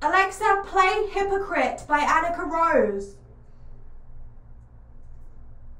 Alexa, play Hypocrite by Annika Rose.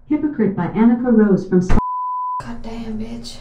Hypocrite by Annika Rose from. God damn, bitch.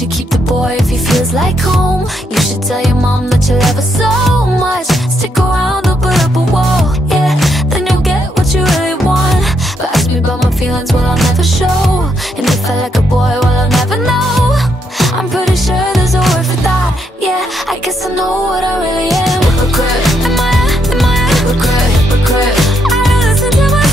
should keep the boy if he feels like home. You should tell your mom that you love her so much. Stick around.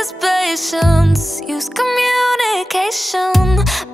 is patience, use communication,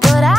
but I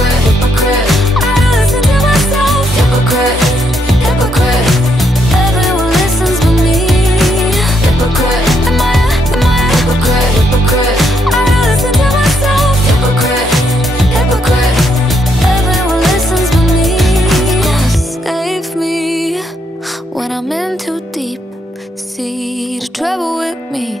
travel with me.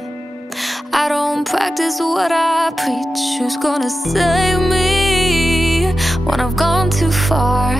I don't practice what I preach. Who's gonna save me when I've gone too far?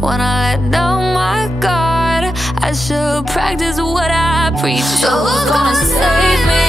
When I let down my guard, I should practice what I preach. So who's gonna save me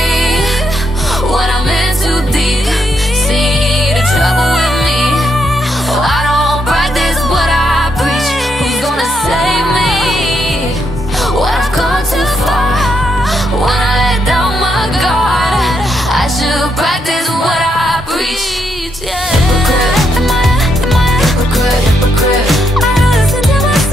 when I'm in too deep?